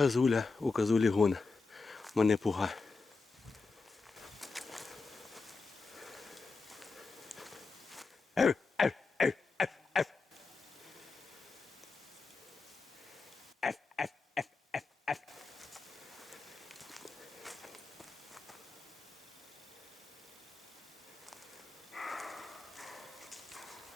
Казуля, у казулі гон. Мене пуга.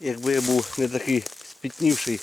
Якби я був не такий спітнівший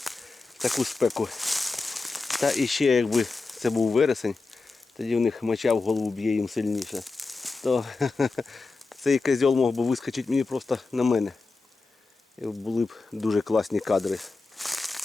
таку спеку. Та і ще якби це був вересень, тоді в них моча в голову б'є їм сильніше, то цей козьол мог би вискочити мені просто на мене. І були б дуже класні кадри,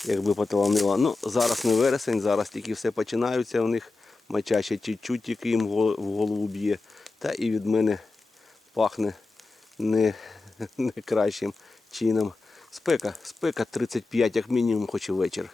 якби поталанило. Ну, зараз не вересень, зараз тільки все починається у них. Моча ще чуть-чуть тільки їм в голову б'є. Та і від мене пахне не, не кращим чином. Спека, спека 35 як мінімум, хоч і вечір.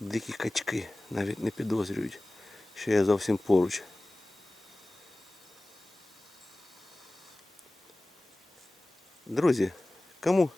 Дикі качки навіть не підозрюють, що я зовсім поруч. Друзі, кому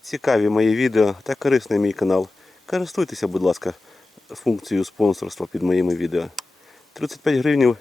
цікаві мої відео та корисний мій канал, користуйтеся, будь ласка, функцією спонсорства під моїми відео. 35 гривень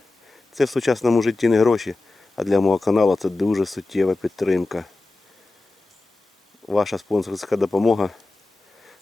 це в сучасному житті не гроші, а для мого каналу це дуже суттєва підтримка. Ваша спонсорська допомога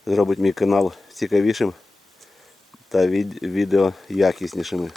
зробить мій канал цікавішим та від- відео якіснішими.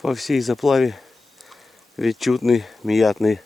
По всій заплаві відчутний м'ятний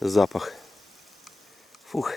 запах. Фух.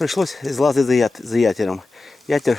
Прийшлось злазити за, ят, за ятером. Ятер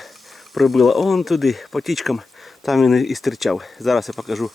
прибило он туди, по тічкам, там він і стирчав. Зараз я покажу,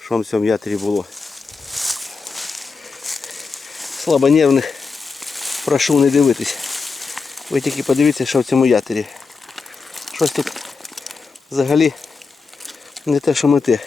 що в цьому ятері було. Слабонервних прошу не дивитись. Ви тільки подивіться, що в цьому ятері. Щось тут взагалі не те, що мете.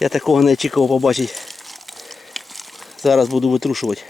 Я такого не очікував побачити. Зараз буду витрушувати.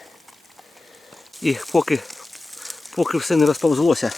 І поки, поки все не розповзлося,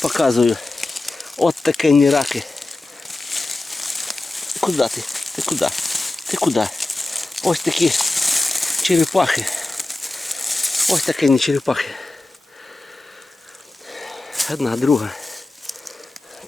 показую. От таке ні раки. Куди ти? Ти куди? Ти куди? Ось такі черепахи. Ось таке не черепахи. Одна, друга.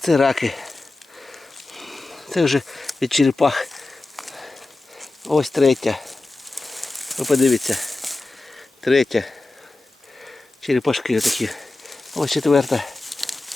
Це раки. Це вже від черепах. Ось третя. Ви подивіться. Третя. Черепашки такі. Ось четверта.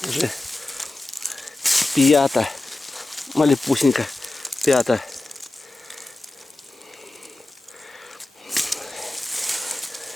Вже п'ята. Маліпусенька. П'ята.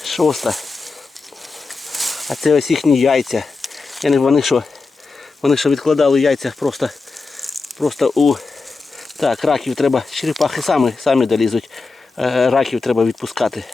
Шоста. А це ось їхні яйця. Я не вони що. Вони що відкладали яйця просто, просто у так, раків треба, черепахи самі, самі долізуть. Е, Раків треба відпускати.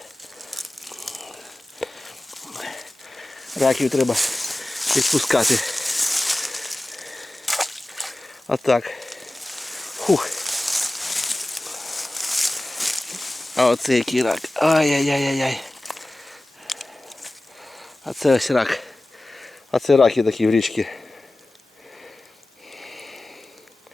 Раків треба відпускати. Отак. Фух. А оце який рак. Ай-яй-яй-яй-яй. А це ось рак. А це раки такі в річці.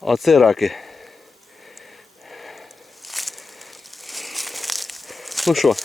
Оце раки. Ну що,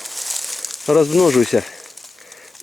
розмножуйся.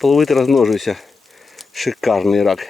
Половити розмножуйся. Шикарний рак.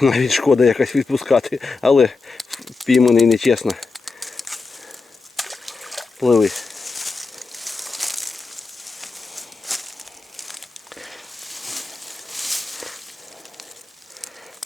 Навіть шкода якось відпускати, але впійманий нечесно. Пливи.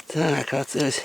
Так, а це ось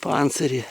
панцирі.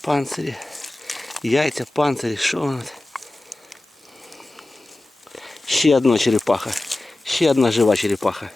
Панцирі. Яйця, панцирі, що воно? це? Ще одна черепаха. Ще одна жива черепаха.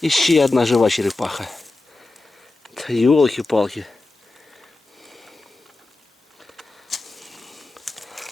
І ще одна жива черепаха. Та йолки-палки.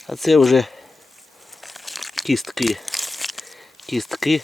А це вже кістки. Кістки.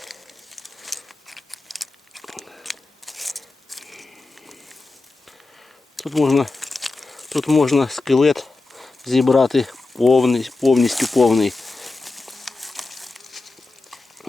Тут можна, тут можна скелет зібрати повний, повністю повний.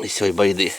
І сьогодні байди.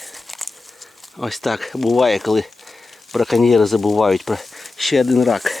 Ось так буває, коли браконьєри забувають про ще один рак.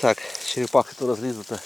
Так, черепахи то розлізута.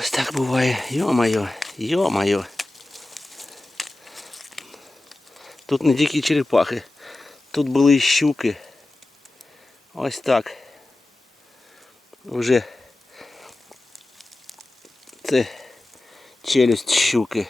Ось так буває. Йо-моє, йо-моє. Тут не тільки черепахи, тут були і щуки. Ось так. Вже це челюсть щуки.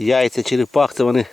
Яйця черепах, це вони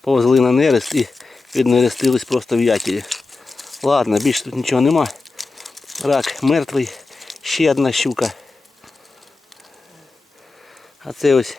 повзли на нерест і віднерестились просто в ятілі. Ладно, більше тут нічого нема. Рак мертвий, ще одна щука. А це ось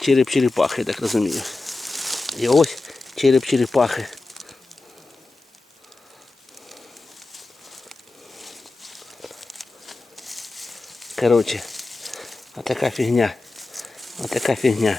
череп черепахи, я так розумію. І ось череп черепахи. Короче, отака фігня. Отака фігня.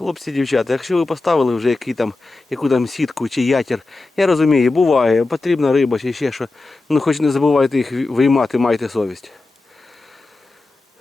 Хлопці, дівчата, якщо ви поставили вже який там, яку там сітку чи ятір, я розумію, буває, потрібна риба чи ще що. Ну хоч не забувайте їх виймати, майте совість.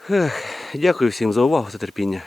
Ех, дякую всім за увагу та терпіння.